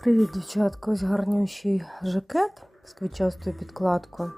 Привіт, дівчатка. Ось гарнющий жакет з квітчастою підкладкою.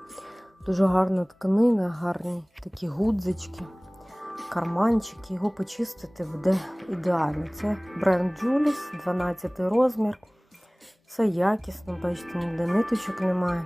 Дуже гарна тканина, гарні такі гудзички, карманчики. Його почистити буде ідеально. Це бренд Julis, 12 розмір. Все якісно, бачите, ніде ниточок немає.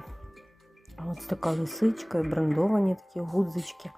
Ось така лисичка і брендовані такі гудзички.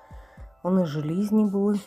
Вони желізні були.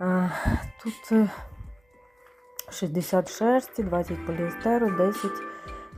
Е, Тут е, 60 шерсті, 20 поліестеру, 10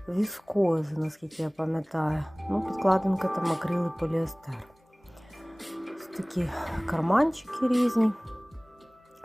віскози, наскільки я пам'ятаю. Ну, підкладинка там акрил і поліестер. Ось такі карманчики різні.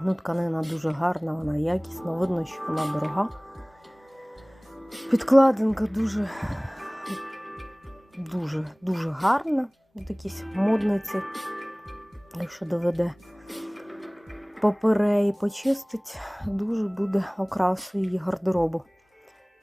Ну, тканина дуже гарна, вона якісна, видно, що вона дорога. Підкладинка дуже, дуже, дуже гарна. Якісь модниці, якщо доведе попере почистить, дуже буде окрасою її гардеробу.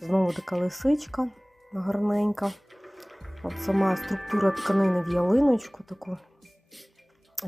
Знову така лисичка гарненька. От сама структура тканини в ялиночку таку.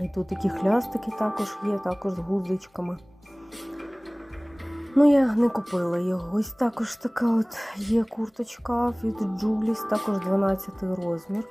І тут такі хлястики також є, також з гудзичками. Ну, я не купила його. Ось також така от є курточка від Julis, також 12 розмір.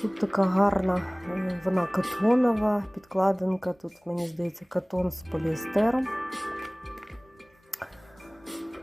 Тут така гарна, е, вона катонова підкладинка. Тут, мені здається, катон з поліестером.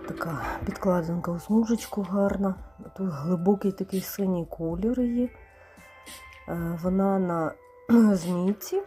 Така підкладинка у смужечку гарна. Тут глибокий такий синій колір є. Е, Вона на змійці.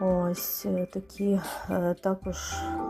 Ось е, такі також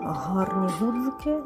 гарні гудзики.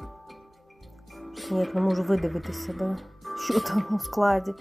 Ніяк не можу видивитися, да, що там у складі.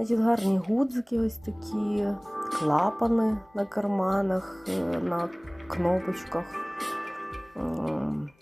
Значить, гарні гудзики, ось такі клапани на карманах, е, на кнопочках.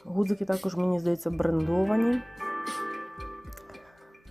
Гудзики також, мені здається, брендовані.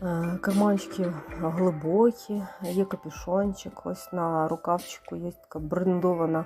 Е, Карманчики глибокі, є капюшончик. Ось на рукавчику є така брендована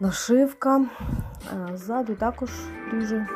нашивка. Е, Ззаду також дуже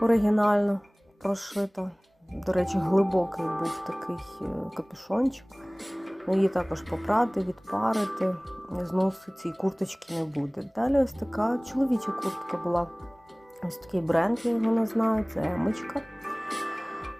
оригінально прошито. До речі, глибокий був такий е, капюшончик. Ну, Її також попрати, відпарити, зносу цієї курточки не буде. Далі ось така чоловіча куртка була. Ось такий бренд, я його не знаю, це емочка.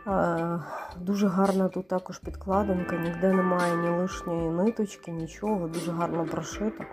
Е, Дуже гарна тут також підкладинка, ніде немає ні лишньої ниточки, нічого, дуже гарно прошито.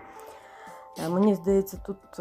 Е, Мені здається, тут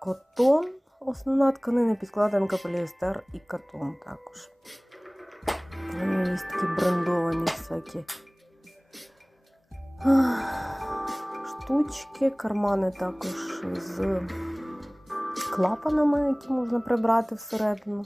котон, основна тканина, підкладинка, поліестер і катон також. Всякі штучки, кармани також з клапанами, які можна прибрати всередину.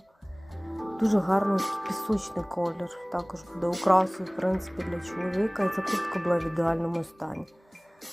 Дуже гарний пісочний колір. Також буде украсою, в принципі, для чоловіка. І ця куртка була в ідеальному стані.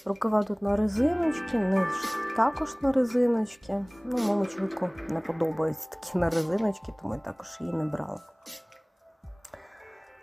Рукава тут на резиночки, низ також на резиночки. Ну, моєму чоловіку не подобаються такі на резиночки, тому я також її не брала.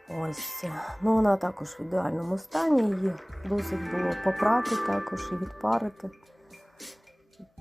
Ось, ну вона також в ідеальному стані, її досить було попрати також і відпарити.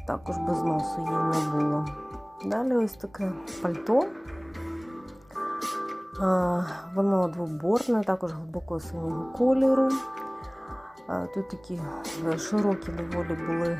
Також без носу її не було. Далі ось таке пальто. Воно двоборне, також глибоко синього кольору. Тут такі е, широкі доволі були е,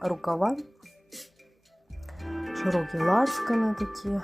рукава, широкі лацкани такі.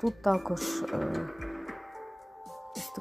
Тут також е,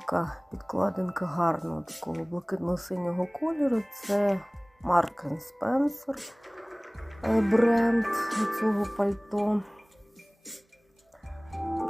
така підкладинка гарного такого блакитно-синього кольору. Це Mark Spencer е, бренд цього пальто.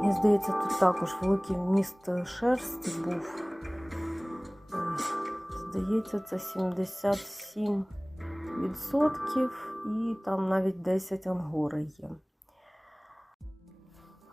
Мені здається, тут також великий вміст шерсті був. Здається, це 77% і там навіть 10 ангори є.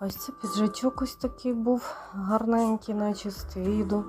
Ось це піджачок ось такий був гарненький, наче з твіду.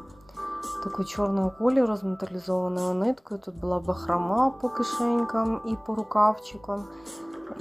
Такого чорного кольору з металізованою ниткою. Тут була бахрома по кишенькам і по рукавчикам,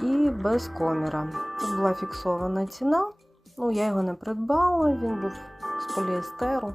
і без коміра. Тут була фіксована ціна. Ну, я його не придбала, він був з поліестеру.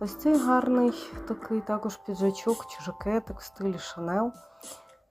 Ось цей гарний такий також піджачок чи жакетик в стилі Шанел.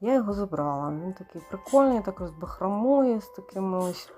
Я його забрала. Він такий прикольний, також з бахромою, з такими ось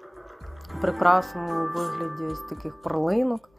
прикрасами у вигляді ось таких перлинок.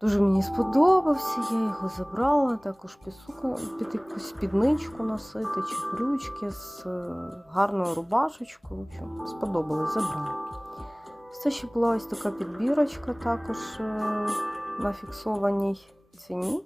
Дуже мені сподобався, я його забрала, також під, сукню, під якусь спідничку носити, чи брючки з е, гарною рубашечкою. В сподобалось, забрала. Це ще була ось така підбірочка, також е, на фіксованій ціні.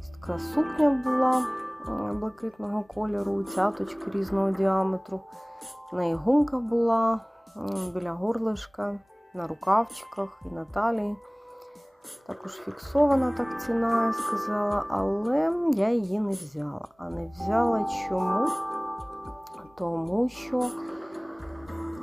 Ось така сукня була е, блакитного кольору, цяточки різного діаметру. В неї гумка була біля горлишка, на рукавчиках і на талії. Також фіксована так ціна, я сказала, але я її не взяла. А не взяла чому? Тому що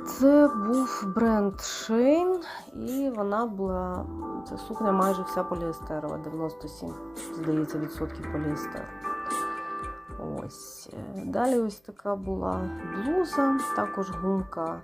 це був бренд Shane, і вона була. Це сукня майже вся поліестерова, 97, здається, відсотків поліестеру. Ось. Е, Далі ось така була блуза, також гумка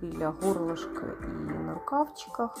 біля горлышка і на рукавчиках.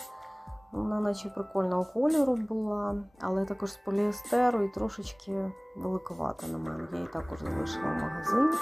Вона наче прикольного кольору була, але також з поліестеру і трошечки великовата на мене. Я її також залишила в магазині.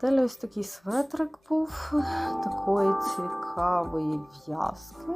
Далі ось такий светрик був такої цікавої в'язки.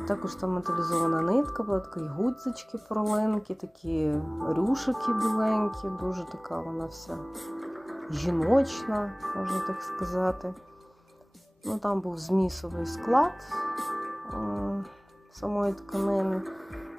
Також там металізована нитка, була такі гудзички перлинки, такі рюшики біленькі, дуже така вона вся жіночна, можна так сказати. Ну, Там був змісовий склад е, самої тканини.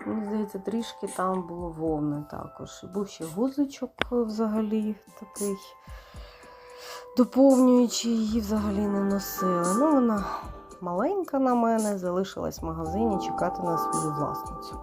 Мені здається, трішки там було вовни також. Був ще гудзичок взагалі такий доповнюючи її взагалі не носила. Ну, вона маленька на мене, залишилась в магазині чекати на свою власницю.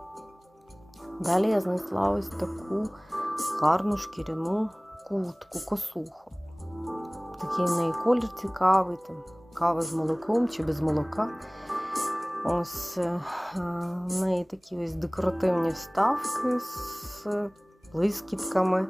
Далі я знайшла ось таку гарну шкіряну куртку, косуху. Такий в неї колір цікавий, там, кава з молоком чи без молока. Ось е, в неї такі ось декоративні вставки з блискітками.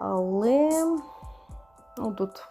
Але Ну, тут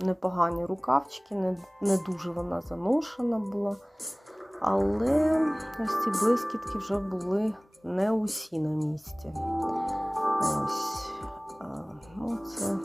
непогані рукавчики, не, не дуже вона заношена була. Але ось ці блискітки вже були не усі на місці. Ось. Ну, це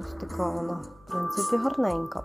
ось така вона, в принципі, гарненька.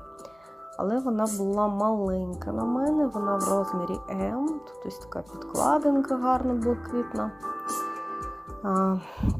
Але вона була маленька на мене, вона в розмірі М. Тут ось така підкладинка гарна блакитна.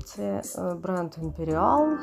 Це е, бренд Imperial.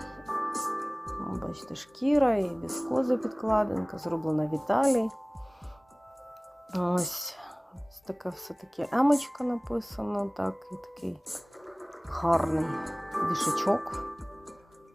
Бачите, шкіра і віскоза підкладинка, зроблена в Італії. Ось, ось така все-таки емочка написана, так, і такий гарний вішачок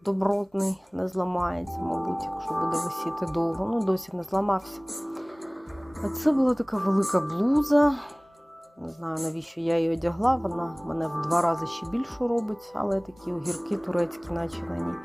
добротний, не зламається, мабуть, якщо буде висіти довго. Ну, досі не зламався. А це була така велика блуза. Не знаю, навіщо я її одягла. Вона мене в два рази ще більшу робить, але такі огірки турецькі, наче на ній.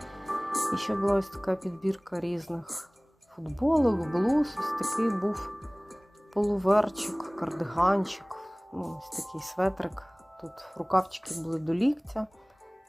І ще була ось така підбірка різних футболок, блуз. Ось такий був полуверчик, кардиганчик, ну, ось такий светрик. Тут рукавчики були до ліктя.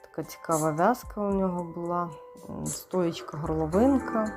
Така цікава в'язка у нього була, стоєчка горловинка.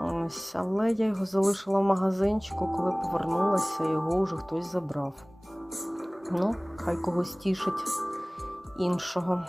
Ось, Але я його залишила в магазинчику, коли повернулася, його вже хтось забрав. Ну, хай когось тішить іншого.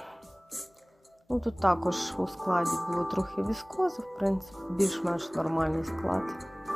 Ну, Тут також у складі було трохи віскози, в принципі, більш-менш нормальний склад.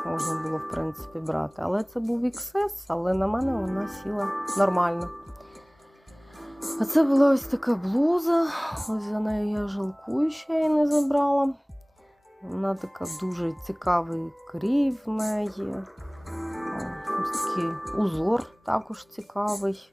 Можна було, в принципі, брати. Але це був XS, але на мене вона сіла нормально. А це була ось така блуза. Ось за нею я жалкую, що я її не забрала. Вона така дуже цікавий крій в неї. Ось такий узор також цікавий.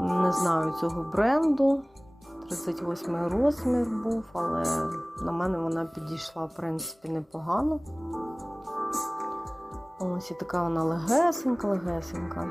Не знаю цього бренду. 38 розмір був, але на мене вона підійшла, в принципі, непогано. Ось і така вона легесенька, легесенька.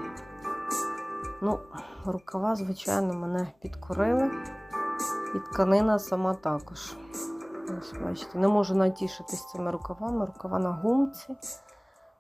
Ну, рукава, звичайно, мене підкорили. І тканина сама також. Ось, бачите, не можу натішитись цими рукавами. Рукава на гумці.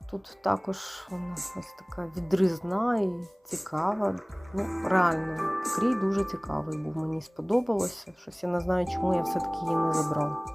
Тут також вона ось така відрізна і цікава. Ну, реально, крій дуже цікавий був. Мені сподобалося. Щось я не знаю, чому я все-таки її не забрала.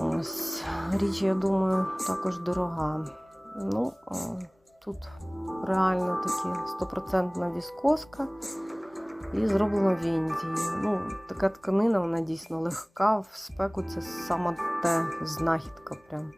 Ось, річ, я думаю, також дорога. Ну, тут реально таки стопроцентна віскоска і зроблено в Індії. Ну, така тканина, вона дійсно легка, в спеку це саме те знахідка прям.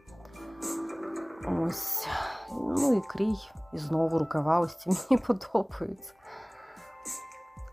Ось, ну і крій, і знову рукава, ось ці мені подобаються.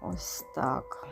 Ось так.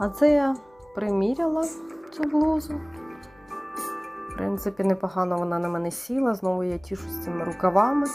А це я приміряла цю блузу. Принципі, непогано вона на мене сіла. Знову я тішусь цими рукавами.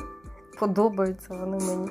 Подобаються вони мені.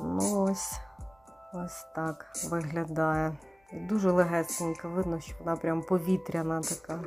Ну ось, ось так виглядає. Дуже легесенька, видно, що вона прям повітряна така.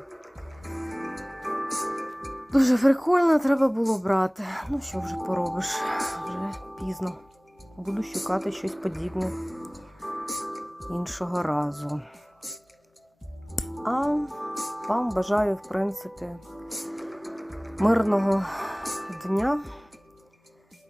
Дуже прикольно, треба було брати. Ну, що вже поробиш? Вже пізно. Буду шукати щось подібне іншого разу. А вам бажаю, в принципі, мирного дня,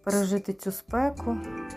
пережити цю спеку.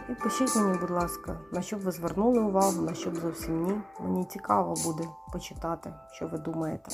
І пишіть мені, будь ласка, на що б ви звернули увагу, на що б зовсім ні. Мені цікаво буде почитати, що ви думаєте.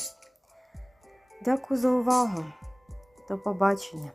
Дякую за увагу. До побачення.